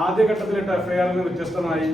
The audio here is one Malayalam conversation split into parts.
ആദ്യഘട്ടത്തിലിട്ട എഫ്ഐആറിൽ വ്യത്യസ്തമായി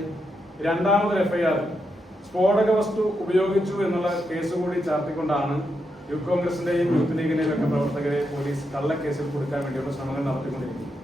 രണ്ടാമത് എഫ്ഐആർ സ്ഫോടക വസ്തു ഉപയോഗിച്ചു എന്നുള്ള കേസ് കൂടി ചാർത്തിക്കൊണ്ടാണ് യൂത്ത് കോൺഗ്രസിന്റെയും യൂത്ത് ലീഗിന്റെയും ഒക്കെ പ്രവർത്തകരെ പോലീസ് കള്ളക്കേസിൽ കൊടുക്കാൻ വേണ്ടിയുള്ള ശ്രമങ്ങൾ നടത്തിക്കൊണ്ടിരിക്കുന്നത്.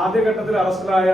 ആദ്യഘട്ടത്തിൽ അറസ്റ്റിലായ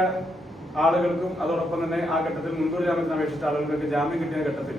ആളുകൾക്കും അതോടൊപ്പം തന്നെ ആ ഘട്ടത്തിൽ മുൻകൂർ ജാമ്യത്തിന് അപേക്ഷിച്ച ആളുകൾക്ക് ജാമ്യം കിട്ടിയ ഘട്ടത്തിൽ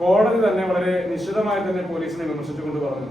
കോടതി തന്നെ വളരെ നിശ്ചിതമായി തന്നെ പോലീസിനെ വിമർശിച്ചുകൊണ്ട് പറഞ്ഞു.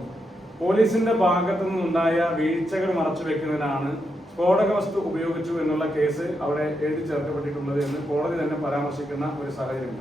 പോലീസിന്റെ ഭാഗത്തു നിന്നുണ്ടായ വീഴ്ചകൾ മറച്ചു വെക്കുന്നതിനാണ് സ്ഫോടക വസ്തു ഉപയോഗിച്ചു എന്നുള്ള കേസ് അവിടെ എഴുതി ചേർക്കപ്പെട്ടിട്ടുള്ളത് എന്ന് കോടതി തന്നെ പരാമർശിക്കുന്ന ഒരു സാഹചര്യം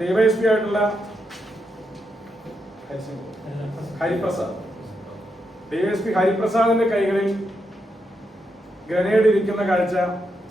ഡിവൈഎസ്പി ആയിട്ടുള്ള ഹരിപ്രസാദ്. ഡിവൈഎസ്പി ഹരിപ്രസാദിന്റെ കൈകളിൽ ഗ്രനേഡ് ഇരിക്കുന്ന കാഴ്ച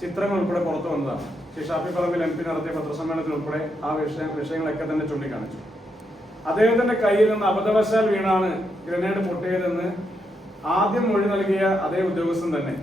ചിത്രങ്ങൾ ഉൾപ്പെടെ പുറത്തു വന്നതാണ്. ശ്രീ ഷാഫി പറമ്പിൽ എം പി നടത്തിയ പത്രസമ്മേളനത്തിൽ ഉൾപ്പെടെ ആ വിഷയ വിഷയങ്ങളൊക്കെ തന്നെ ചൂണ്ടിക്കാണിച്ചു. അദ്ദേഹത്തിന്റെ കയ്യിൽ നിന്ന് അബദ്ധവശാൽ വീണാണ് ഗ്രനേഡ് പൊട്ടിയതെന്ന് ആദ്യം മൊഴി നൽകിയ അതേ ഉദ്യോഗസ്ഥൻ തന്നെ.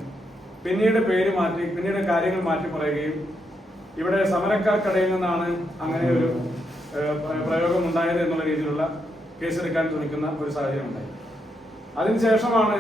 പിന്നീട് പേര് മാറ്റി പിന്നീട് കാര്യങ്ങൾ മാറ്റി പറയുകയും ഇവിടെ സമരക്കാർക്കിടയിൽ നിന്നാണ് അങ്ങനെ ഒരു പ്രയോഗം ഉണ്ടായത് എന്നുള്ള രീതിയിലുള്ള കേസെടുക്കാൻ ശ്രമിക്കുന്ന ഒരു സാഹചര്യം ഉണ്ടായി. അതിനുശേഷമാണ്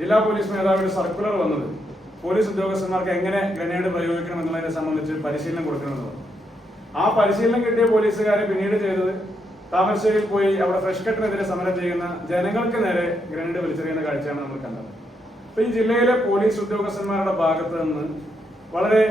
ജില്ലാ പോലീസ് മേധാവിയുടെ സർക്കുലർ വന്നത്. പോലീസ് ഉദ്യോഗസ്ഥന്മാർക്ക് എങ്ങനെ ഗ്രനേഡ് പ്രയോഗിക്കണം എന്നുള്ളതിനെ സംബന്ധിച്ച് പരിശീലനം കൊടുക്കണമെന്നുള്ളത്. ആ പരിശീലനം കിട്ടിയ പോലീസുകാരെ പിന്നീട് ചെയ്തത് താമരശ്ശേരിയിൽ പോയി അവിടെ ഫ്രഷ് കട്ടിനെതിരെ സമരം ചെയ്യുന്ന ജനങ്ങൾക്ക് നേരെ ഗ്രനേഡ് വലിച്ചെറിയുന്ന കാഴ്ചയാണ് നമ്മൾ കണ്ടത്. അപ്പൊ ഈ ജില്ലയിലെ പോലീസ് ഉദ്യോഗസ്ഥന്മാരുടെ ഭാഗത്ത് നിന്ന് വളരെ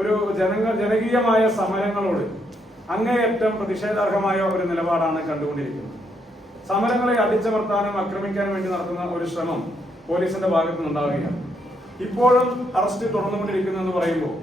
ഒരു ജനങ്ങൾ ജനകീയമായ സമരങ്ങളോട് അങ്ങേയറ്റം പ്രതിഷേധാർഹമായ ഒരു നിലപാടാണ് കണ്ടുകൊണ്ടിരിക്കുന്നത്. സമരങ്ങളെ അടിച്ചമർത്താനും ആക്രമിക്കാനും വേണ്ടി നടത്തുന്ന ഒരു ശ്രമം പോലീസിന്റെ ഭാഗത്തു നിന്നുണ്ടാവുകയാണ് ഇപ്പോഴും അറസ്റ്റ് തുടർന്നുകൊണ്ടിരിക്കുന്നു എന്ന് പറയുമ്പോൾ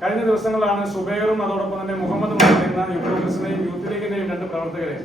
കഴിഞ്ഞ ദിവസങ്ങളാണ് സുബൈറും അതോടൊപ്പം തന്നെ മുഹമ്മദ് എന്ന യൂത്ത് യൂത്ത് ലീഗിന്റെയും രണ്ട് പ്രവർത്തകരെ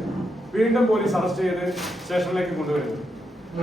വീണ്ടും പോലീസ് അറസ്റ്റ് ചെയ്ത് സ്റ്റേഷനിലേക്ക് കൊണ്ടുവരുന്നു.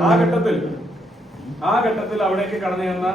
ആ ഘട്ടത്തിൽ ആ ഘട്ടത്തിൽ അവിടേക്ക് കടന്നു ചെന്ന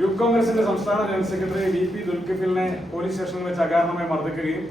യൂത്ത് കോൺഗ്രസിന്റെ സംസ്ഥാന ജനറൽ സെക്രട്ടറി വി പി ദുൽഖിഫിലിനെ പോലീസ് സ്റ്റേഷനിൽ വെച്ച് അകാരണമായി മർദ്ദിക്കുകയും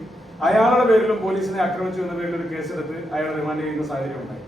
അയാളുടെ പേരിലും പോലീസിനെ ആക്രമിച്ചു എന്ന പേരിൽ ഒരു കേസെടുത്ത് അയാളെ റിമാൻഡ് ചെയ്യുന്ന സാഹചര്യം ഉണ്ടായി.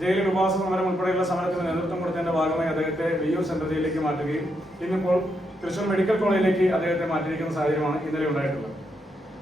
ജയിലിൽ ഉപവാസ സമരം ഉൾപ്പെടെയുള്ള സമരത്തിന് നേതൃത്വം കൊടുത്തതിന്റെ ഭാഗമായി അദ്ദേഹത്തെ വിയ്യൂർ സെൻട്രൽ ജയിലിലേക്ക് മാറ്റുകയും ഇന്നിപ്പോൾ തൃശൂർ മെഡിക്കൽ കോളേജിലേക്ക് അദ്ദേഹത്തെ മാറ്റിയിരിക്കുന്ന സാഹചര്യമാണ് ഇന്നലെ ഉണ്ടായിട്ടുള്ളത്.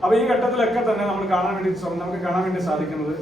അപ്പൊ ഈ ഘട്ടത്തിലൊക്കെ തന്നെ നമ്മൾ കാണാൻ വേണ്ടി നമുക്ക് കാണാൻ വേണ്ടി സാധിക്കുന്നത്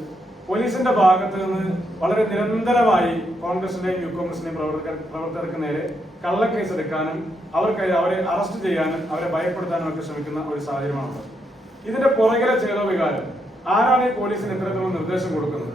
പോലീസിന്റെ ഭാഗത്ത് നിന്ന് വളരെ നിരന്തരമായി കോൺഗ്രസിന്റെയും യു കോൺഗ്രസിന്റെയും പ്രവർത്തകർ പ്രവർത്തകർക്ക് നേരെ കള്ളക്കേസ് എടുക്കാനും അവർക്ക് അവരെ അറസ്റ്റ് ചെയ്യാനും അവരെ ഭയപ്പെടുത്താനും ഒക്കെ ശ്രമിക്കുന്ന ഒരു സാഹചര്യമാണുള്ളത്. ഇതിന്റെ പുറകിലെ ചേതോ വികാരം ആരാണ് ഈ പോലീസിന് ഇത്തരത്തിലുള്ള നിർദ്ദേശം കൊടുക്കുന്നത്?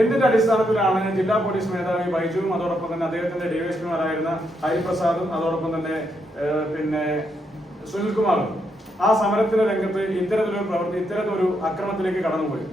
എന്തിന്റെ അടിസ്ഥാനത്തിലാണ് ജില്ലാ പോലീസ് മേധാവി ബൈജുവും അതോടൊപ്പം തന്നെ അദ്ദേഹത്തിന്റെ ഡിവൈഎസ്പിമാരായിരുന്ന ഹരിപ്രസാദും അതോടൊപ്പം തന്നെ പിന്നെ സുനിൽകുമാറും ആ സമരത്തിന്റെ രംഗത്ത് ഇത്തരത്തിലൊരു പ്രവൃത്തി ഇത്തരത്തിലൊരു അക്രമത്തിലേക്ക് കടന്നുപോയി.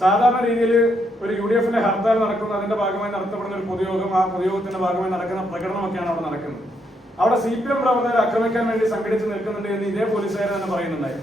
സാധാരണ രീതിയിൽ ഒരു യു ഡി എഫിന്റെ ഹർത്താൽ നടക്കുന്ന അതിന്റെ ഭാഗമായി നടത്തപ്പെടുന്ന ഒരു പൊതുയോഗം ആ പൊതുയോഗത്തിന്റെ ഭാഗമായി നടക്കുന്ന പ്രകടനമൊക്കെയാണ് അവിടെ നടക്കുന്നത്. അവിടെ സി പി എം പ്രവർത്തകരെ ആക്രമിക്കാൻ വേണ്ടി സംഘടിച്ച് നിൽക്കുന്നുണ്ട് എന്ന് ഇതേ പോലീസുകാരെ തന്നെ പറയുന്നുണ്ടായി.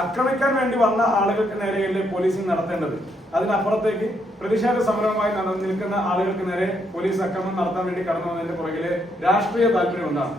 ആക്രമിക്കാൻ വേണ്ടി വന്ന ആളുകൾക്ക് നേരെയല്ലേ പോലീസിംഗ് നടത്തേണ്ടത്? അതിനപ്പുറത്തേക്ക് പ്രതിഷേധ സമരവുമായി നിൽക്കുന്ന ആളുകൾക്ക് നേരെ പോലീസ് അക്രമം നടത്താൻ വേണ്ടി കടന്നു വന്നതിന്റെ പുറകിലെ രാഷ്ട്രീയ താല്പര്യം എന്താണ്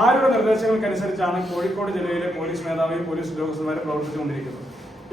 ആരുടെ നിർദ്ദേശങ്ങൾക്കനുസരിച്ചാണ് കോഴിക്കോട് ജില്ലയിലെ പോലീസ് മേധാവിയും പോലീസ് ഉദ്യോഗസ്ഥന്മാരും പ്രവർത്തിച്ചുകൊണ്ടിരിക്കുന്നത്?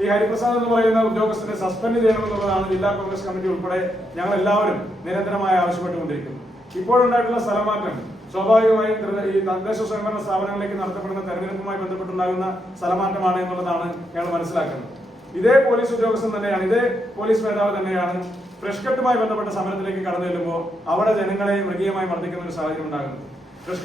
ഈ ഹരിപ്രസാദ് എന്ന് പറയുന്ന ഉദ്യോഗസ്ഥനെ സസ്പെൻഡ് ചെയ്യണമെന്നുള്ളതാണ് ജില്ലാ കോൺഗ്രസ് കമ്മിറ്റി ഉൾപ്പെടെ ഞങ്ങൾ എല്ലാവരും നിരന്തരമായി ആവശ്യപ്പെട്ടുകൊണ്ടിരിക്കുന്നത്. ഇപ്പോഴുണ്ടായിട്ടുള്ള സ്ഥലമാറ്റം സ്വാഭാവികമായും ഈ തദ്ദേശ സ്വയംഭരണ സ്ഥാപനങ്ങളിലേക്ക് നടത്തപ്പെടുന്ന തെരഞ്ഞെടുപ്പുമായി ബന്ധപ്പെട്ടുണ്ടാകുന്ന സ്ഥലമാറ്റമാണ് എന്നുള്ളതാണ് ഞങ്ങൾ മനസ്സിലാക്കുന്നത്. ഇതേ പോലീസ് ഉദ്യോഗസ്ഥൻ തന്നെയാണ് ഇതേ പോലീസ് മേധാവ് തന്നെയാണ് ഫ്രഷ് കട്ടുമായി ബന്ധപ്പെട്ട സമരത്തിലേക്ക് കടന്നു ചെല്ലുമ്പോൾ അവിടെ ജനങ്ങളെ മൃഗീയമായി മർദ്ദിക്കുന്ന ഒരു സാഹചര്യം ഉണ്ടാകുന്നത്. ഫ്രഷ്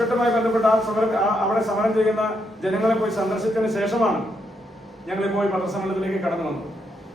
കട്ടുമായി ബന്ധപ്പെട്ട ആ സമരം അവിടെ സമരം ചെയ്യുന്ന ജനങ്ങളെ പോയി സന്ദർശിച്ചതിന് ശേഷമാണ് ഈ പത്രസമ്മേളനത്തിലേക്ക് കടന്നു വന്നത്.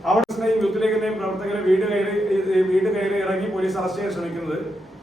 അവിടെ യൂത്ത് ലീഗിന്റെയും പ്രവർത്തകരെ വീട് കയറി വീട് കയറി ഇറങ്ങി പോലീസ് അറസ്റ്റ് ചെയ്യാൻ ശ്രമിക്കുന്നത്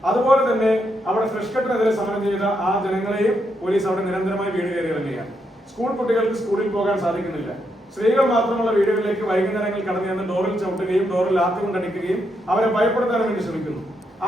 അതുപോലെ തന്നെ അവിടെ ഫ്രഷ് കട്ടിനെതിരെ സമരം ചെയ്ത ആ ജനങ്ങളെയും പോലീസ് അവിടെ നിരന്തരമായി വീട് കയറി ഇറങ്ങുകയാണ്. സ്കൂൾ കുട്ടികൾക്ക് സ്കൂളിൽ പോകാൻ സാധിക്കുന്നില്ല. സ്ത്രീകൾ മാത്രമുള്ള വീടുകളിലേക്ക് വൈകുന്നേരങ്ങൾ കടന്നു ചെന്ന് ഡോറിൽ ചവിട്ടുകയും ഡോറിൽ ആത്തുകൊണ്ടടിക്കുകയും അവരെ ഭയപ്പെടുത്താൻ വേണ്ടി ശ്രമിക്കുന്നു.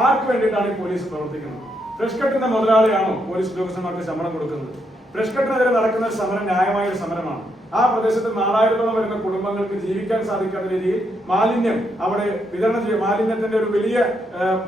ആർക്ക് വേണ്ടിയിട്ടാണ് ഈ പോലീസ് പ്രവർത്തിക്കുന്നത്? ഫ്രഷ് കട്ടിന്റെ മുതലാളിയാണോ പോലീസ് ഉദ്യോഗസ്ഥന്മാർക്ക് ശമ്പളം കൊടുക്കുന്നത്? ഫ്രഷ് കട്ടിനെതിരെ നടക്കുന്ന സമരം ന്യായമായ ഒരു സമരമാണ്. ആ പ്രദേശത്ത് നാലായിരത്തോളം വരുന്ന കുടുംബങ്ങൾക്ക് ജീവിക്കാൻ സാധിക്കാത്ത രീതിയിൽ മാലിന്യം അവിടെ വിതരണം ചെയ്യുക മാലിന്യത്തിന്റെ ഒരു വലിയ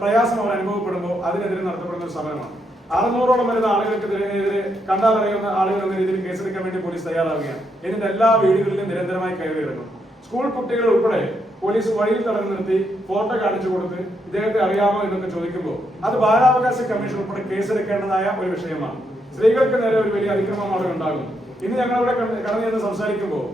പ്രയാസം അവർ അനുഭവപ്പെടുമ്പോൾ അതിനെതിരെ നടത്തപ്പെടുന്ന ഒരു സമരമാണ്. അറുന്നൂറോളം വരുന്ന ആളുകൾക്കെതിരെ കണ്ടാൽ അറിയുന്ന ആളുകൾ എന്ന രീതിയിൽ കേസെടുക്കാൻ വേണ്ടി പോലീസ് തയ്യാറാവുകയാണ്. എന്നിട്ട് എല്ലാ വീടുകളിലും നിരന്തരമായി കയറി ഇറങ്ങും. സ്കൂൾ കുട്ടികൾ ഉൾപ്പെടെ പോലീസ് വഴിയിൽ തടഞ്ഞു നിർത്തി ഫോട്ടോ കാണിച്ചു കൊടുത്ത് ഇദ്ദേഹത്തെ അറിയാമോ എന്നൊക്കെ ചോദിക്കുമ്പോൾ അത് ബാലാവകാശ കമ്മീഷൻ ഉൾപ്പെടെ കേസെടുക്കേണ്ടതായ ഒരു വിഷയമാണ്. സ്ത്രീകൾക്ക് നേരെ ഒരു വലിയ അതിക്രമം അവിടെ ഉണ്ടാകും. ഇന്ന് ഞങ്ങൾ അവിടെ കടന്നു ചെന്ന് സംസാരിക്കുമ്പോൾ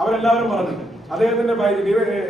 അവരെല്ലാവരും പറഞ്ഞു അദ്ദേഹത്തിന്റെ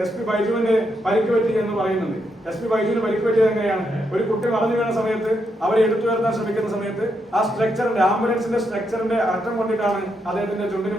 എസ് പി ബൈജുവിന്റെ പരിക്ക് പറ്റി എന്ന് പറയുന്നുണ്ട്. എസ് പി ബൈജുവിന് പരിക്ക് പറ്റിയത് എങ്ങനെയാണ്? ഒരു കുട്ടി വളർന്നു വീണ സമയത്ത് അവരെ എടുത്തു എടുത്തുയർത്താൻ ശ്രമിക്കുന്ന സമയത്ത് ആ സ്ട്രക്ചറിന്റെ ആംബുലൻസിന്റെ സ്ട്രക്ചറിന്റെ അറ്റം കൊണ്ടിട്ടാണ് അദ്ദേഹത്തിന്റെ ചുണ്ടിന്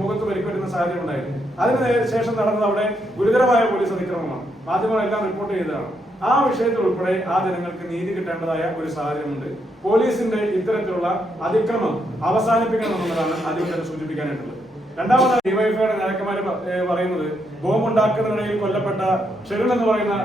മുഖത്ത് പരിക്ക് പറ്റുന്ന സാഹചര്യം ഉണ്ടായത്. അതിനുശേഷം ശേഷം നടന്നത് അവിടെ ഗുരുതരമായ പോലീസ് അതിക്രമമാണ്. മാധ്യമങ്ങളെല്ലാം റിപ്പോർട്ട് ചെയ്തതാണ്. ആ വിഷയത്തിൽ ഉൾപ്പെടെ ആ ജനങ്ങൾക്ക് നീതി കിട്ടേണ്ടതായ ഒരു സാഹചര്യമുണ്ട്. പോലീസിന്റെ ഇത്തരത്തിലുള്ള അതിക്രമം അവസാനിപ്പിക്കണം എന്നുള്ളതാണ് അധികൃതർ സൂചിപ്പിക്കാനായിട്ടുള്ളത്. രണ്ടാമത് ഡിവൈഫൈയുടെ നേതാക്കന്മാര് പറയുന്നത് ബോംബുണ്ടാക്കുന്നതിനിടയിൽ കൊല്ലപ്പെട്ട ഷെറിൻ എന്ന് പറയുന്ന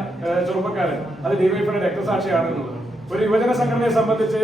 ചെറുപ്പക്കാരൻ അത് ഡിവൈഫൈയുടെ രക്തസാക്ഷിയാണ് എന്നുള്ളത് ഒരു യുവജന സംഘടനയെ സംബന്ധിച്ച്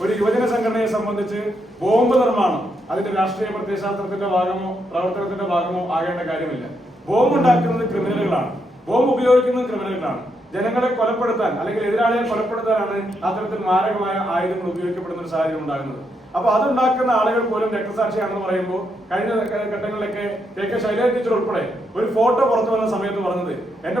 ഒരു യുവജന സംഘടനയെ സംബന്ധിച്ച് ബോംബ് നിർമ്മാണം അതിന്റെ രാഷ്ട്രീയ പ്രത്യയശാസ്ത്രത്തിന്റെ ഭാഗമോ പ്രവർത്തനത്തിന്റെ ഭാഗമോ ആകേണ്ട കാര്യമില്ല. ബോംബ് ഉണ്ടാക്കുന്നത് ക്രിമിനലുകളാണ്. ബോംബ് ഉപയോഗിക്കുന്നത് ക്രിമിനലുകളാണ്. ജനങ്ങളെ കൊലപ്പെടുത്താൻ അല്ലെങ്കിൽ എതിരാളിയെ കൊലപ്പെടുത്താനാണ് അത്തരത്തിൽ മാരകമായ ആയുധങ്ങൾ ഉപയോഗിക്കപ്പെടുന്ന ഒരു സാഹചര്യം ഉണ്ടാകുന്നത്. അപ്പൊ അതുണ്ടാക്കുന്ന ആളുകൾ പോലും രക്തസാക്ഷിയാണെന്ന് പറയുമ്പോൾ കഴിഞ്ഞ ഘട്ടങ്ങളിലൊക്കെ കെ കെ ശൈലജ ടീച്ചർ ഉൾപ്പെടെ ഒരു ഫോട്ടോ പുറത്തു വന്ന സമയത്ത് പറഞ്ഞത് എന്റെ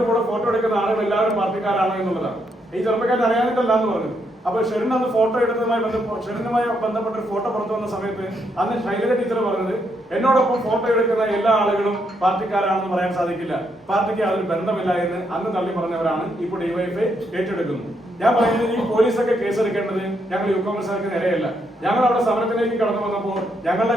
കൂടെ ഫോട്ടോ എടുക്കുന്ന ആളുകൾ എല്ലാവരും പാർട്ടിക്കാരാണ് എന്നുള്ളതാണ്. ഈ ചെറുപ്പക്കാരൻ അറിയാനിട്ടല്ല എന്ന് പറഞ്ഞത് അപ്പൊ ഷെറിൻ അന്ന് ഫോട്ടോ എടുത്തതുമായി ബന്ധപ്പെട്ട് ഷെറിനുമായി ബന്ധപ്പെട്ട ഒരു ഫോട്ടോ പുറത്തു വന്ന സമയത്ത് അന്ന് ശൈലജ ടീച്ചർ പറഞ്ഞത് എന്നോടൊപ്പം ഫോട്ടോ എടുക്കുന്ന എല്ലാ ആളുകളും പാർട്ടിക്കാരാണെന്ന് പറയാൻ സാധിക്കില്ല. പാർട്ടിക്ക് യാതൊരു ബന്ധമില്ല എന്ന് അന്ന് തള്ളി പറഞ്ഞവരാണ്. ഇപ്പോൾ ഡിവൈഎഫ്ഐ ഏറ്റെടുക്കുന്നത് ഞാൻ പറയുന്നത് ഈ പോലീസൊക്കെ കേസെടുക്കേണ്ടത് ഞങ്ങൾ യു കോൺഗ്രസ്സുകാർക്ക് നേരെയല്ല. ഞങ്ങൾ അവിടെ സമരത്തിലേക്ക് കടന്നു വന്നപ്പോൾ ഞങ്ങളുടെ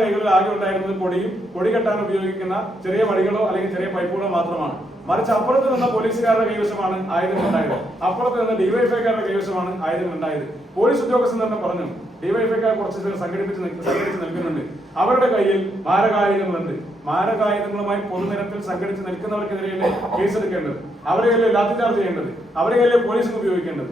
കൈകളിൽ ആകെ ഉണ്ടായിരുന്നത് പൊടിയും പൊടി കെട്ടാൻ ഉപയോഗിക്കുന്ന ചെറിയ വടികളോ അല്ലെങ്കിൽ ചെറിയ പൈപ്പുകളോ മാത്രമാണ്. മറിച്ച് അപ്പുറത്ത് നിന്ന പോലീസുകാരുടെ കൈവശമാണ് ആയുധം ഉണ്ടായത് അപ്പുറത്ത് നിന്ന് ഡിവൈഎഫ്ഐക്കാരുടെ കൈവശമാണ് ആയുധം ഉണ്ടായത് പോലീസ് ഉദ്യോഗസ്ഥൻ തന്നെ പറഞ്ഞു ഡിവൈഎഫ്ഐക്കാർ കുറച്ച് സംഘടിപ്പിച്ച് സംഘടിച്ച് നിൽക്കുന്നുണ്ട്. അവരുടെ കയ്യിൽ മാരകായുധങ്ങളുണ്ട് മാരകായുധങ്ങളുമായി പൊതുനിരത്തിൽ സംഘടിച്ച് നിൽക്കുന്നവർക്കെതിരെയല്ലേ കേസെടുക്കേണ്ടത് അവരെയല്ലേ ലാത്തിചാർജ് ചെയ്യേണ്ടത്? അവരെയല്ലേ പോലീസിന് ഉപയോഗിക്കേണ്ടത്?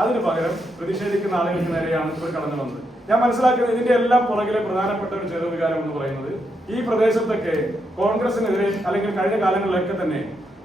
അതിന് പകരം പ്രതിഷേധിക്കുന്ന ആളുകൾക്ക് നേരെയാണ് ഇപ്പോൾ കടന്നു വന്നത്. ഞാൻ മനസ്സിലാക്കുന്നത് ഇതിന്റെ എല്ലാം പുറകിലെ പ്രധാനപ്പെട്ട ഒരു ചെറുവികാരം എന്ന് പറയുന്നത് ഈ പ്രദേശത്തൊക്കെ കോൺഗ്രസിനെതിരെ അല്ലെങ്കിൽ കഴിഞ്ഞ കാലങ്ങളിലൊക്കെ തന്നെ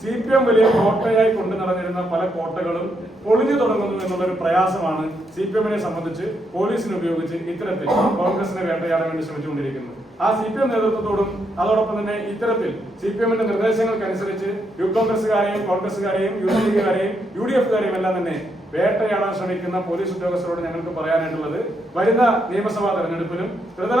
സി പി എം വലിയ കോട്ടയായി കൊണ്ടു നടന്നിരുന്ന പല കോട്ടകളും പൊളിഞ്ഞു തുടങ്ങുന്നു എന്നുള്ളൊരു പ്രയാസമാണ് സി പി എമ്മിനെ സംബന്ധിച്ച് പോലീസിനെ ഉപയോഗിച്ച് ഇത്തരത്തിൽ കോൺഗ്രസിനെ വേട്ടയാടാൻ വേണ്ടി ശ്രമിച്ചുകൊണ്ടിരിക്കുന്നത്. ആ സി പി എം നേതൃത്വത്തോടും അതോടൊപ്പം തന്നെ ഇത്തരത്തിൽ സി പി എമ്മിന്റെ നിർദ്ദേശങ്ങൾക്കനുസരിച്ച് യു കോൺഗ്രസുകാരെയും കോൺഗ്രസുകാരെയും യു ഡി എഫുകാരെയും യു ഡി എഫുകാരെയും എല്ലാം തന്നെ വേട്ടയാടാൻ ശ്രമിക്കുന്ന പോലീസ് ഉദ്യോഗസ്ഥരോട് ഞങ്ങൾക്ക് പറയാനായിട്ടുള്ളത് വരുന്ന നിയമസഭാ തെരഞ്ഞെടുപ്പിലും ത്രിതല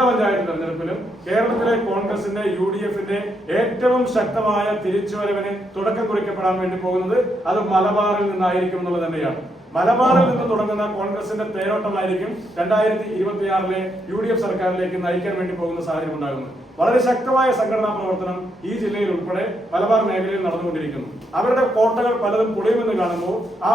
പഞ്ചായത്ത് തെരഞ്ഞെടുപ്പിലും കേരളത്തിലെ കോൺഗ്രസിന്റെ യു ഡി എഫിന്റെ ഏറ്റവും ശക്തമായ തിരിച്ചുവരവിന് തുടക്കം കുറിക്കപ്പെടാൻ വേണ്ടി പോകുന്നത് അത് മലബാറിൽ നിന്നായിരിക്കും എന്നുള്ളത് തന്നെയാണ്. മലബാറിൽ നിന്ന് തുടങ്ങുന്ന കോൺഗ്രസിന്റെ തേരോട്ടമായിരിക്കും രണ്ടായിരത്തി ഇരുപത്തിയാറിലെ യു ഡി എഫ് സർക്കാരിലേക്ക് നയിക്കാൻ വേണ്ടി പോകുന്ന സാഹചര്യം ഉണ്ടാകുന്നത്. വളരെ ശക്തമായ സംഘടനാ പ്രവർത്തനം ഈ ജില്ലയിൽ ഉൾപ്പെടെ മലബാർ മേഖലയിൽ നടന്നുകൊണ്ടിരിക്കുന്നു. അവരുടെ കോട്ടകൾ പലതും പൊളിയുമെന്ന് കാണുമ്പോൾ ആ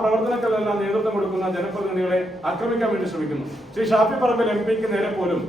പ്രവർത്തനത്തിലെല്ലാം നേതൃത്വം കൊടുക്കുന്ന ജനപ്രതിനിധികളെ ആക്രമിക്കാൻ വേണ്ടി ശ്രമിക്കുന്നു. ശ്രീ ഷാഫി പറമ്പിൽ എം പിക്ക് നേരെ പോലും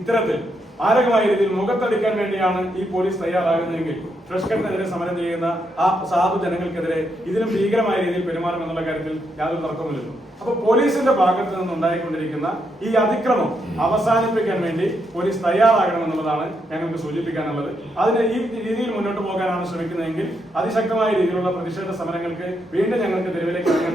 ഇത്തരത്തിൽ മാരകമായ രീതിയിൽ മുഖത്തടിക്കാൻ വേണ്ടിയാണ് ഈ പോലീസ് തയ്യാറാകുന്നതെങ്കിൽ ഫ്രഷ്കറിനെതിരെ സമരം ചെയ്യുന്ന ആ സാധു ജനങ്ങൾക്കെതിരെ ഇതിലും ഭീകരമായ രീതിയിൽ പെരുമാറും എന്നുള്ള കാര്യത്തിൽ യാതൊരു തർക്കമില്ലല്ലോ അപ്പൊ പോലീസിന്റെ ഭാഗത്ത് നിന്ന് ഉണ്ടായിക്കൊണ്ടിരിക്കുന്ന ഈ അതിക്രമം അവസാനിപ്പിക്കാൻ വേണ്ടി പോലീസ് തയ്യാറാകണം എന്നുള്ളതാണ് ഞങ്ങൾക്ക് സൂചിപ്പിക്കാനുള്ളത്. അതിന് ഈ രീതിയിൽ മുന്നോട്ട് പോകാനാണ് ശ്രമിക്കുന്നതെങ്കിൽ അതിശക്തമായ രീതിയിലുള്ള പ്രതിഷേധ സമരങ്ങൾക്ക് വീണ്ടും ഞങ്ങൾക്ക് തെരുവിലേക്ക്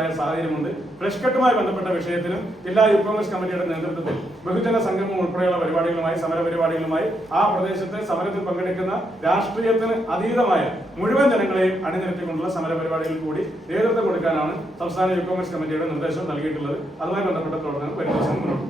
ഇറങ്ങേണ്ടതായ സാഹചര്യമുണ്ട്. ഫ്രഷ് കട്ടുമായി ബന്ധപ്പെട്ട വിഷയത്തിലും ജില്ലാ യൂത്ത് കോൺഗ്രസ് കമ്മിറ്റിയുടെ നേതൃത്വത്തിൽ ബഹുജന സംഗമം ഉൾപ്പെടെയുള്ള പരിപാടികളുമായി സമരപരിപാടികളുമായി ആ പ്രദേശത്തെ സമരത്തിൽ പങ്കെടുക്കുന്ന രാഷ്ട്രീയത്തിന് അതീതമായ മുഴുവൻ ജനങ്ങളെയും അണിനിരത്തിക്കൊണ്ടുള്ള സമരപരിപാടികൾ കൂടി നേതൃത്വം കൊടുക്കാനാണ് സംസ്ഥാന യൂത്ത് കോൺഗ്രസ് കമ്മിറ്റിയുടെ നിർദ്ദേശം നൽകിയിട്ടുള്ളത്. അതുമായി ബന്ധപ്പെട്ട പ്രവർത്തനം പരിപാടി മുന്നോട്ട്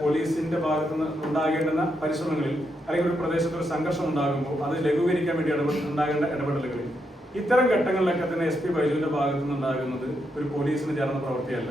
പോലീസിന്റെ ഭാഗത്ത് നിന്ന് ഉണ്ടാകേണ്ടുന്ന പരിശ്രമങ്ങളിൽ അല്ലെങ്കിൽ ഒരു പ്രദേശത്ത് ഒരു സംഘർഷം ഉണ്ടാകുമ്പോൾ അത് ലഘൂകരിക്കാൻ വേണ്ടി ഇടപെടൽ ഉണ്ടാകേണ്ട ഇടപെടലുകളിൽ ഇത്തരം ഘട്ടങ്ങളിലൊക്കെ തന്നെ എസ് പി ബൈജുവിന്റെ ഭാഗത്തു നിന്നുണ്ടാകുന്നത് ഒരു പോലീസിന് ചേർന്ന പ്രവൃത്തിയല്ല.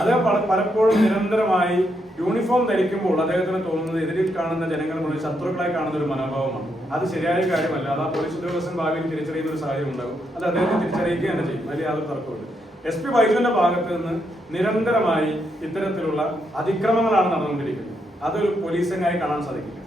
അദ്ദേഹം പല- പലപ്പോഴും നിരന്തരമായി യൂണിഫോം ധരിക്കുമ്പോൾ അദ്ദേഹത്തിന് തോന്നുന്നത് എതിരിൽ കാണുന്ന ജനങ്ങൾ മുഴുവൻ ശത്രുക്കളായി കാണുന്ന ഒരു മനോഭാവമാണ്. അത് ശരിയായ കാര്യമല്ല. അത് ആ പോലീസ് ഉദ്യോഗസ്ഥൻ ഭാവിയിൽ തിരിച്ചറിയുന്ന ഒരു സാഹചര്യം ഉണ്ടാകും. അത് അദ്ദേഹത്തെ തിരിച്ചറിയിക്കുക തന്നെ ചെയ്യും. അതിൽ യാതൊരു തർക്കമുണ്ട് എസ് പി ബൈജുവിന്റെ ഭാഗത്ത് നിന്ന് നിരന്തരമായി ഇത്തരത്തിലുള്ള അതിക്രമങ്ങളാണ് നടന്നുകൊണ്ടിരിക്കുന്നത്. അതൊരു പോലീസിനായി കാണാൻ സാധിക്കില്ല.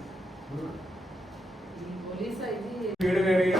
വീട് കയറി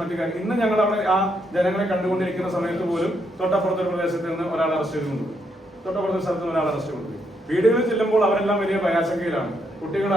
മറ്റു കാര്യം. ഇന്ന് ഞങ്ങൾ അവിടെ ആ ജനങ്ങളെ കണ്ടുകൊണ്ടിരിക്കുന്ന സമയത്ത് പോലും തൊട്ടപ്പുറത്തെ ഒരു പ്രദേശത്ത് നിന്ന് ഒരാൾ അറസ്റ്റ് ചെയ്തുകൊണ്ടുപോയി തൊട്ടപ്പുറത്തെ സ്ഥലത്ത് നിന്ന് ഒരാൾ അറസ്റ്റ് കൊണ്ടുപോയി വീടുകളിൽ ചെല്ലുമ്പോൾ അവരെല്ലാം വലിയ ഭയാശങ്കയിലാണ് കുട്ടികൾ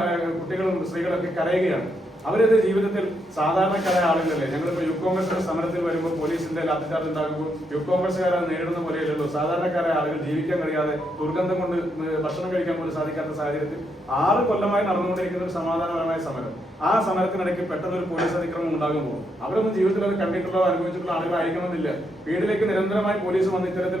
കുട്ടികളും സ്ത്രീകളൊക്കെ കരയുകയാണ്. അവരത് ജീവിതത്തിൽ സാധാരണക്കാരായ ആളുകളല്ലേ? ഞങ്ങളിപ്പോ യു കോൺഗ്രസിന്റെ സമരത്തിൽ വരുമ്പോൾ പോലീസിന്റെ ലാത്തിച്ചാർജ് ഉണ്ടാകുമ്പോൾ യു കോൺഗ്രസ്സുകാരെ നേരിടുന്ന പോലെയല്ലല്ലോ? സാധാരണക്കാരായ ആളുകൾ ജീവിക്കാൻ കഴിയാതെ ദുർഗന്ധം കൊണ്ട് ഭക്ഷണം കഴിക്കാൻ പോലും സാധിക്കാത്ത സാഹചര്യത്തിൽ ആറ് കൊല്ലമായി നടന്നുകൊണ്ടിരിക്കുന്ന ഒരു സമാധാനപരമായ സമരം. ആ സമരത്തിനിടയ്ക്ക് പെട്ടെന്ന് ഒരു പോലീസ് അതിക്രമം ഉണ്ടാകുമ്പോൾ അവരൊന്നും ജീവിതത്തിൽ അത് കണ്ടിട്ടുള്ളോ അനുഭവിച്ചിട്ടുള്ള ആളുകളായിരിക്കണമെന്നില്ല. വീട്ടിലേക്ക് നിരന്തരമായി പോലീസ് വന്ന് ഇത്തരത്തിൽ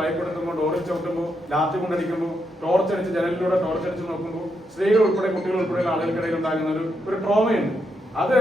ഭയപ്പെടുത്തുമ്പോൾ ഡോറിൽ ചവിട്ടുമ്പോൾ ലാത്തി കൊണ്ടടിക്കുമ്പോൾ ടോർച്ചടിച്ച് ജനലിലൂടെ ടോർച്ചടിച്ച് നോക്കുമ്പോൾ സ്ത്രീകൾ ഉൾപ്പെടെ കുട്ടികൾ ഉൾപ്പെടെയുള്ള ആളുകൾക്കിടയിൽ ഉണ്ടാകുന്ന ഒരു ഒരു ട്രോമയുണ്ട്. അത്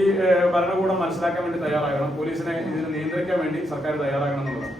ഈ ഭരണകൂടം മനസ്സിലാക്കാൻ വേണ്ടി തയ്യാറാകണം. പോലീസിനെ ഇതിനെ നിയന്ത്രിക്കാൻ വേണ്ടി സർക്കാർ തയ്യാറാകണം എന്നുള്ളതാണ്.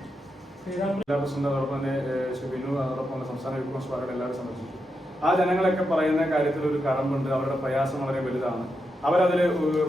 എല്ലാ പ്രസിഡന്റ് അതോടൊപ്പം തന്നെ ശ്രീ ബിനു അതോടൊപ്പം തന്നെ സംസ്ഥാന കോൺഗ്രസ് പാർട്ടിയുടെ എല്ലാവരും സന്ദർശിച്ചു ആ ജനങ്ങളൊക്കെ പറയുന്ന കാര്യത്തിൽ ഒരു കടമ്പുണ്ട് അവരുടെ പ്രയാസം വളരെ വലുതാണ്. അവരതിൽ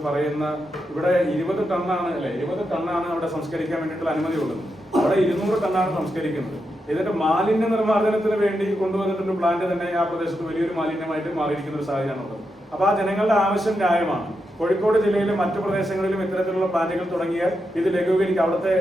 പറയുന്ന ഇവിടെ ഇരുപത് ടണ്ണാണ് അല്ലെ ഇരുപത് ടണ്ണാണ് അവിടെ സംസ്കരിക്കാൻ വേണ്ടിയിട്ടുള്ള അനുമതി ഉള്ളത് അവിടെ ഇരുന്നൂറ് ടണ്ണാണ് സംസ്കരിക്കുന്നത്. ഇതിന്റെ മാലിന്യ നിർമ്മാർജനത്തിന് വേണ്ടി കൊണ്ടുവന്നിട്ടുള്ള പ്ലാന്റ് തന്നെ ആ പ്രദേശത്ത് വലിയൊരു മാലിന്യമായിട്ട് മാറിയിരിക്കുന്ന ഒരു സാഹചര്യമാണുള്ളത്. അപ്പൊ ആ ജനങ്ങളുടെ ആവശ്യം ന്യായമാണ്. കോഴിക്കോട് ജില്ലയിലും മറ്റു പ്രദേശങ്ങളിലും ഇത്തരത്തിലുള്ള പ്ലാന്റുകൾ തുടങ്ങിയാൽ ഇത് ലഘൂകരിക്കാം അവിടുത്തെ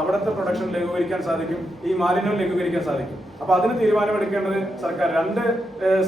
അവിടുത്തെ പ്രൊഡക്ഷൻ ലഘൂകരിക്കാൻ സാധിക്കും ഈ മാലിന്യം ലഘൂകരിക്കാൻ സാധിക്കും. അപ്പൊ അതിന് തീരുമാനമെടുക്കേണ്ടത് സർക്കാർ. രണ്ട്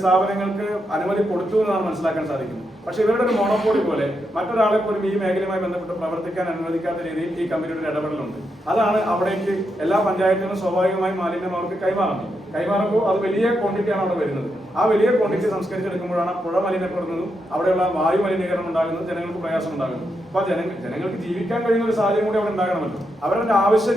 സ്ഥാപനങ്ങൾക്ക് അനുമതി കൊടുത്തു എന്നാണ് മനസ്സിലാക്കാൻ സാധിക്കുന്നത്. പക്ഷെ ഇവരുടെ ഒരു മോണോപോളി പോലെ മറ്റൊരാളെ പോലും ഈ മേഖലയുമായി ബന്ധപ്പെട്ട് പ്രവർത്തിക്കാൻ അനുവദിക്കാത്ത രീതിയിൽ ഈ കമ്പനിയുടെ ഇടപെടലുണ്ട്. അതാണ് അവിടേക്ക് എല്ലാ പഞ്ചായത്തുകളും സ്വാഭാവികമായും മാലിന്യം അവർക്ക് കൈമാറുന്നത്. കൈമാറുമ്പോൾ അത് വലിയ ക്വാണ്ടിറ്റിയാണ് അവിടെ വരുന്നത്. ആ വലിയ ക്വാണ്ടിറ്റി സംസ്കരിച്ചെടുക്കുമ്പോഴാണ് പുഴ മലിനപ്പെടുന്നതും അവിടെയുള്ള വായു മലിനീകരണം ഉണ്ടാകുന്നത് ജനങ്ങൾക്ക് പ്രയാസം ഉണ്ടാകുന്നത് അപ്പൊ ജനങ്ങൾ ജനങ്ങൾക്ക് ജീവിക്കാൻ കഴിയുന്ന ഒരു സാഹചര്യം കൂടി അവിടെ ഉണ്ടാകണമല്ലോ. അവരുടെ ആവശ്യം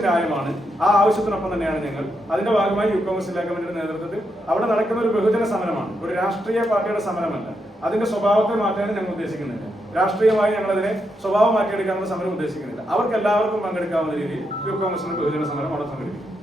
ന്യായമാണ്. ആ ആവശ്യത്തിനൊപ്പം തന്നെയാണ് ഞങ്ങൾ. അതിന്റെ ഭാഗമായി യു കോൺഗ്രസ് ജില്ലാ കമ്മിറ്റിയുടെ നേതൃത്വത്തിൽ അവിടെ നടക്കുന്ന ഒരു ബഹുജന സമരമാണ്. ഒരു രാഷ്ട്രീയ പാർട്ടിയുടെ സമരമല്ല. അതിന്റെ സ്വഭാവത്തെ മാറ്റാനും ഞങ്ങൾ ഉദ്ദേശിക്കുന്നില്ല രാഷ്ട്രീയമായി ഞങ്ങൾ അതിനെ സ്വഭാവം മാറ്റിയെടുക്കാനുള്ള സമരം ഉദ്ദേശിക്കുന്നില്ല. അവർക്ക് എല്ലാവർക്കും പങ്കെടുക്കാവുന്ന രീതിയിൽ യു കോൺഗ്രസിന്റെ ബഹുജന സമരം അവിടെ സംഘടിപ്പിക്കും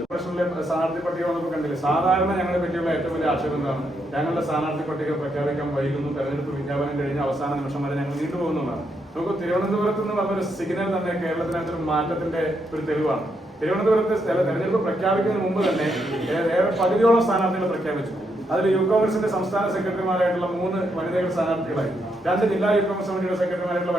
ഡിപ്രഷനിലെ സ്ഥാനാർത്ഥി പട്ടിക വന്നപ്പോൾ കണ്ടില്ലേ? സാധാരണ ഞങ്ങളെ പറ്റിയുള്ള ഏറ്റവും വലിയ ആക്ഷേപം എന്താണ്? ഞങ്ങളുടെ സ്ഥാനാർത്ഥി പട്ടിക പ്രഖ്യാപിക്കാൻ വൈകുന്നു തെരഞ്ഞെടുപ്പ് വിജ്ഞാപനം കഴിഞ്ഞ അവസാന നിമിഷം വരെ ഞങ്ങൾ നീണ്ടുപോകുന്നതാണ് നമുക്ക് തിരുവനന്തപുരത്ത് നിന്ന് വന്നൊരു സിഗ്നൽ തന്നെ കേരളത്തിനകത്തൊരു മാറ്റത്തിന്റെ ഒരു തെളിവാണ്. തിരുവനന്തപുരത്ത് തെര- തെരഞ്ഞെടുപ്പ് പ്രഖ്യാപിക്കുന്നതിന് മുമ്പ് തന്നെ ഏറെ പകുതിയോളം സ്ഥാനാർത്ഥികളെ പ്രഖ്യാപിച്ചു. അതിൽ യു കോൺഗ്രസിന്റെ സംസ്ഥാന സെക്രട്ടറിമാരായിട്ടുള്ള മൂന്ന് വനിതകൾ സ്ഥാനാർത്ഥികളായി. രണ്ട് ജില്ലാ യു കോൺഗ്രസ് കമ്മിറ്റിയുടെ സെക്രട്ടറിമാരായിട്ടുള്ള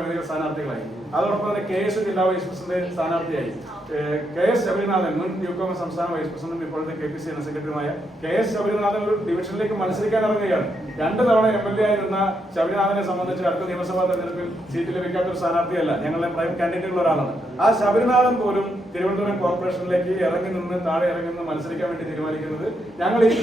വനിതകൾ സ്ഥാനാർത്ഥികളായി. അതോടൊപ്പം തന്നെ കെ എസ് ജില്ലാ വൈസ് പ്രസിഡന്റ് സ്ഥാനാർത്ഥിയായി. കെ എസ് ശബരിനാഥൻ മുൻ യു കോൺഗ്രസ് സംസ്ഥാന വൈസ് പ്രസിഡന്റും ഇപ്പോഴത്തെ കെ പി സി ജനറൽ സെക്രട്ടറിയുമായ കെ എസ് ശബരിനാഥൻ ഒരു ഡിവിഷനിലേക്ക് മത്സരിക്കാൻ ഇറങ്ങുകയാണ്. രണ്ട് തവണ എം എൽ എ ആയിരുന്ന ശബരിനാഥനെ സംബന്ധിച്ച് അടുത്ത നിയമസഭാ തെരഞ്ഞെടുപ്പിൽ സീറ്റ് ലഭിക്കാത്ത ഒരു സ്ഥാനാർത്ഥിയല്ല ഞങ്ങളുടെ പ്രൈം കാൻഡിഡേറ്റുള്ള ഒരാളാണ്. ആ ശബരിനാഥൻ പോലും തിരുവനന്തപുരം കോർപ്പറേഷനിലേക്ക് ഇറങ്ങി നിന്ന് താഴെ ഇറങ്ങി നിന്ന് മത്സരിക്കാൻ വേണ്ടി തീരുമാനിക്കുന്നത് ഞങ്ങൾ ഈ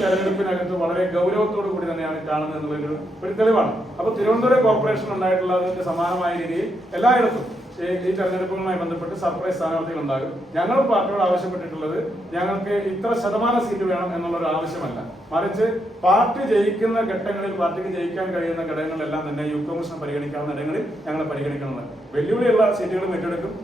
തെരഞ്ഞെടുപ്പിനകത്ത് വളരെ ഗൗരവത്തോടു കൂടി തന്നെയാണ് കാണുന്നത് എന്നുള്ളൊരു ഒരു തെളിവാണ്. അപ്പൊ തിരുവനന്തപുരം കോർപ്പറേഷൻ ഉണ്ടായിട്ടുള്ളതിന്റെ സമാനമായ രീതിയിൽ എല്ലായിടത്തും ഈ തെരഞ്ഞെടുപ്പുകളുമായി ബന്ധപ്പെട്ട് സർപ്രൈസ് സ്ഥാനാർത്ഥികൾ ഉണ്ടാകും ഞങ്ങൾ പാർട്ടിയോട് ആവശ്യപ്പെട്ടിട്ടുള്ളത് ഞങ്ങൾക്ക് ഇത്ര ശതമാനം സീറ്റ് വേണം എന്നുള്ള ഒരു ആവശ്യമല്ല മറിച്ച് പാർട്ടി ജയിക്കുന്ന ഘട്ടങ്ങളിൽ പാർട്ടിക്ക് ജയിക്കാൻ കഴിയുന്ന ഘടകങ്ങളെല്ലാം തന്നെ യു കോൺഗ്രസിനെ പരിഗണിക്കാവുന്ന ഇടങ്ങളിൽ ഞങ്ങൾ പരിഗണിക്കണമെന്ന് വെല്ലുവിളിയുള്ള സീറ്റുകളും ഏറ്റെടുക്കും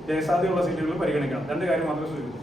ജയസാധ്യതയുള്ള സീറ്റുകളും പരിഗണിക്കണം. രണ്ട് കാര്യം മാത്രമേ സൂചിപ്പിച്ചു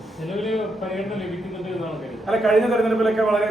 അല്ല കഴിഞ്ഞ തെരഞ്ഞെടുപ്പിലൊക്കെ വളരെ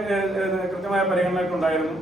കൃത്യമായ പരിഗണനയൊക്കെ ഉണ്ടായിരുന്നു.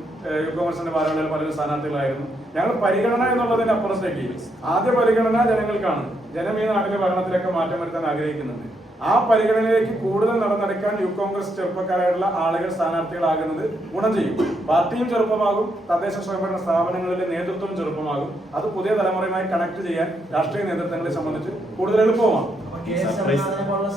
യു കോൺഗ്രസിന്റെ ഭാരവാഹികൾ പലരും സ്ഥാനാർത്ഥികളായിരുന്നു. ഞങ്ങൾ പരിഗണന എന്നുള്ളതിന് അപ്പുറത്തേക്ക് ആദ്യ പരിഗണന ജനങ്ങൾക്കാണ്. ജനം ഈ നാട്ടിലെ ഭരണത്തിലൊക്കെ മാറ്റം വരുത്താൻ ആഗ്രഹിക്കുന്നുണ്ട്. ആ പരിഗണനയിലേക്ക് കൂടുതൽ നടന്നെടുക്കാൻ യു കോൺഗ്രസ് ചെറുപ്പക്കാരായിട്ടുള്ള ആളുകൾ സ്ഥാനാർത്ഥികളാകുന്നത് ഗുണം ചെയ്യും. പാർട്ടിയും ചെറുപ്പമാകും തദ്ദേശ സ്വയംഭരണ സ്ഥാപനങ്ങളിലെ നേതൃത്വം ചെറുപ്പമാകും. അത് പുതിയ തലമുറയുമായി കണക്ട് ചെയ്യാൻ രാഷ്ട്രീയ നേതൃത്വങ്ങളെ സംബന്ധിച്ച് കൂടുതൽ എളുപ്പമാണ് അപ്പൊ കെ എസ് ശബരിനാഥനെ പോലുള്ള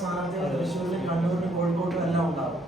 സ്ഥാനാർത്ഥികൾ തൃശ്ശൂരിലും കണ്ണൂരിലും കോഴിക്കോട്ടും എല്ലാം ഉണ്ടാവും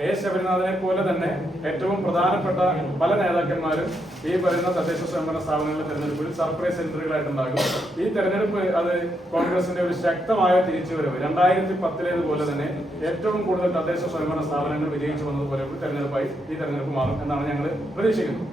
കെ ശബരിനാഥനെ പോലെ തന്നെ ഏറ്റവും പ്രധാനപ്പെട്ട പല നേതാക്കന്മാരും ഈ പറയുന്ന തദ്ദേശ സ്വയംഭരണ സ്ഥാപനങ്ങളുടെ തെരഞ്ഞെടുപ്പിൽ സർപ്രൈസ് സെന്ററുകളായിട്ടുണ്ടാകും ഈ തെരഞ്ഞെടുപ്പ് അത് കോൺഗ്രസിന്റെ ഒരു ശക്തമായ തിരിച്ചുവരവ് രണ്ടായിരത്തി പത്തിലേതുപോലെ തന്നെ ഏറ്റവും കൂടുതൽ തദ്ദേശ സ്വയംഭരണ സ്ഥാപനങ്ങൾ വിജയിച്ചു വന്നതുപോലെ ഒരു തെരഞ്ഞെടുപ്പായി ഈ തെരഞ്ഞെടുപ്പ് മാറും എന്നാണ് ഞങ്ങൾ പ്രതീക്ഷിക്കുന്നത്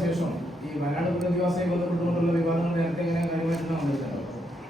ശേഷം ഈ വയനാട് പുനരധിവാസമായി ബന്ധപ്പെട്ടുകൊണ്ടുള്ള വിവാദങ്ങൾ നേരത്തെ ഇങ്ങനെ കാര്യമായിട്ട് വന്നിട്ടുണ്ടോ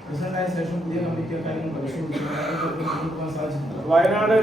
പ്രസിഡന്റായ ശേഷം പുതിയ കമ്മിറ്റി വയനാട്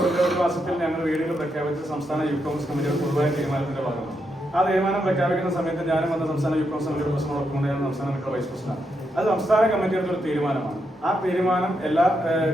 പുനരധിവാസത്തിൽ ഞങ്ങൾ വീടുകൾ പ്രഖ്യാപിച്ച സംസ്ഥാന യൂത്ത് കോൺഗ്രസ് കമ്മിറ്റിയുടെ പൊതുവായ തീരുമാനത്തിന്റെ ഭാഗമാണ്. ആ തീരുമാനം പ്രഖ്യാപിക്കുന്ന സമയത്ത് ഞാനും വന്ന സംസ്ഥാന യൂത്ത് കോൺഗ്രസ് കമ്മിറ്റിയുടെ പ്രസിഡന്റോടൊപ്പം ഉണ്ടായിരുന്ന സംസ്ഥാന കമ്മിറ്റിയുടെ വൈസ് പ്രസിഡന്റ്. അത് സംസ്ഥാന കമ്മിറ്റിയുടെ ഒരു തീരുമാനമാണ്. ആ തീരുമാനം എല്ലാ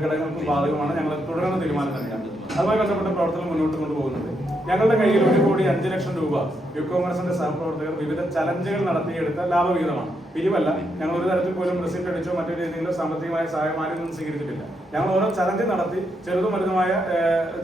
ഘടകങ്ങൾക്കും ബാധകമാണ്. ഞങ്ങൾ തുടരുന്ന തീരുമാനം തന്നെയാണ്. അതുമായി ബന്ധപ്പെട്ട പ്രവർത്തനം മുന്നോട്ട് കൊണ്ടുപോകുന്നത് ഞങ്ങളുടെ കയ്യിൽ ഒരു കോടി അഞ്ച് ലക്ഷം രൂപ യു കോൺഗ്രസിന്റെ സഹപ്രവർത്തകർ വിവിധ ചലഞ്ചുകൾ നടത്തിയെടുത്ത ലാഭവിഹിതമാണ്. പിരിവല്ല ഞങ്ങൾ ഒരു തരത്തിൽ പോലും റിസിപ്റ്റ് അടിച്ചോ മറ്റൊരു രീതിയിലോ സാമ്പത്തികമായ സഹായം ആരും ഒന്നും സ്വീകരിച്ചിട്ടില്ല. ഞങ്ങൾ ഓരോ ചലഞ്ച് നടത്തി ചെറുതും വലുതുമായ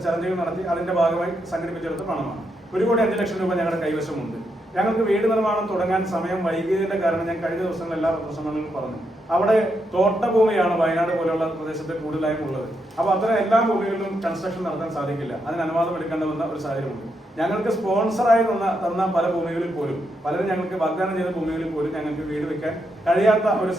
ചലഞ്ചുകൾ നടത്തി അതിന്റെ ഭാഗമായി സംഘടിപ്പിച്ചെടുത്ത പണമാണ്. ഒരു കോടി അഞ്ച് ലക്ഷം രൂപ ഞങ്ങളുടെ കൈവശമുണ്ട്. ഞങ്ങൾക്ക് വീട് നിർമ്മാണം തുടങ്ങാൻ സമയം വൈകിയതിന്റെ കാരണം ഞാൻ കഴിഞ്ഞ ദിവസങ്ങളിൽ എല്ലാ പ്രദർശനങ്ങളിലും പറഞ്ഞു. അവിടെ തോട്ടഭൂമിയാണ് വയനാട് പോലെയുള്ള പ്രദേശത്ത് കൂടുതലായും ഉള്ളത്. അപ്പൊ അത്തരം എല്ലാ ഭൂമികളിലും കൺസ്ട്രക്ഷൻ നടത്താൻ സാധിക്കില്ല. അതിന് അനുവാദം എടുക്കേണ്ടതെന്ന ഒരു സാഹചര്യമുണ്ട്. ഞങ്ങൾക്ക് സ്പോൺസറായി തന്ന തന്ന പല ഭൂമികളിൽ പോലും പലരും ഞങ്ങൾക്ക് വാഗ്ദാനം ചെയ്ത ഭൂമികളിൽ പോലും ഞങ്ങൾക്ക് വീട് വെക്കാൻ കഴിയാത്ത ഒരു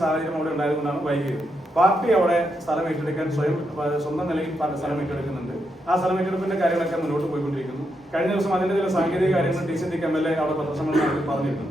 സാഹചര്യം അവിടെ ഉണ്ടായതുകൊണ്ടാണ് വൈകിയത്. പാർട്ടി അവിടെ സ്ഥലം ഏറ്റെടുക്കാൻ സ്വയം സ്വന്തം നിലയിൽ സ്ഥലം ഏറ്റെടുക്കുന്നുണ്ട്. ആ സ്ഥലം ഏറ്റെടുപ്പിന്റെ കാര്യങ്ങളൊക്കെ മുന്നോട്ട് പോയിക്കൊണ്ടിരിക്കുന്നു. കഴിഞ്ഞ ദിവസം അതിന്റെ ചില സാങ്കേതിക കാര്യങ്ങൾ D C M L A അവിടെ പത്രസമ്മേളനത്തിൽ പറഞ്ഞിരുന്നു.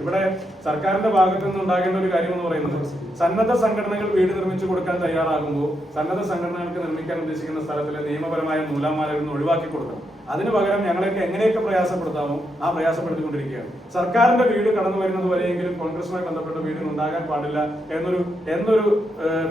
ഇവിടെ സർക്കാരിന്റെ ഭാഗത്തു നിന്ന് ഉണ്ടാകേണ്ട ഒരു കാര്യം എന്ന് പറയുന്നത് സന്നദ്ധ സംഘടനകൾ വീട് നിർമ്മിച്ചു കൊടുക്കാൻ തയ്യാറാകുമ്പോൾ സന്നദ്ധ സംഘടനകൾക്ക് നിർമ്മിക്കാൻ ഉദ്ദേശിക്കുന്ന സ്ഥലത്തിലെ നിയമപരമായ നൂലാമാലകൾ ഒഴിവാക്കി കൊടുക്കണം. അതിന് പകരം ഞങ്ങളെയൊക്കെ എങ്ങനെയൊക്കെ പ്രയാസപ്പെടുത്താമോ ആ പ്രയാസപ്പെടുത്തിക്കൊണ്ടിരിക്കുകയാണ്. സർക്കാരിന്റെ വീട് കടന്നു വരുന്നത് വരെയെങ്കിലും കോൺഗ്രസുമായി ബന്ധപ്പെട്ട വീടുകൾ ഉണ്ടാകാൻ പാടില്ല എന്നൊരു എന്നൊരു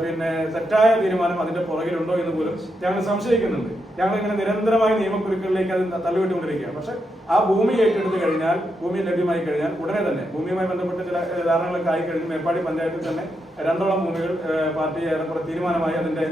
പിന്നെ തെറ്റായ തീരുമാനം അതിന്റെ പുറകിലുണ്ടോ എന്ന് പോലും ഞങ്ങൾ സംശയിക്കുന്നുണ്ട്. ഞങ്ങൾ ഇങ്ങനെ നിരന്തരമായ നിയമക്കുരുക്കളിലേക്ക് അത് തള്ളിവിട്ടുകൊണ്ടിരിക്കുകയാണ്. പക്ഷെ ആ ഭൂമി ഏറ്റെടുത്ത് കഴിഞ്ഞാൽ ഭൂമി ലഭ്യമായി കഴിഞ്ഞാൽ ഉടനെ തന്നെ ഭൂമിയുമായി ബന്ധപ്പെട്ട ചില ധാരണകളൊക്കെ ആയി കഴിഞ്ഞ് മേപ്പാടി പഞ്ചായത്തിൽ തന്നെ രണ്ടോളം ഭൂമികൾ പാർട്ടി ഏറെക്കുറെ തീരുമാനമായി അതിന്റെ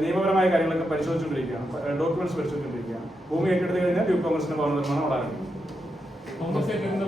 നിയമപരമായ കാര്യങ്ങളൊക്കെ പരിശോധിച്ചുകൊണ്ടിരിക്കുകയാണ്. ഡോക്യുമെന്റ്സ് പരിശോധിച്ചുകൊണ്ടിരിക്കുകയാണ്. ഭൂമി ഏറ്റെടുത്ത് കഴിഞ്ഞാൽ യൂത്ത് കോൺഗ്രസിന്റെ ഭവന നിർമ്മാണം ഏറ്റെടുക്കുന്ന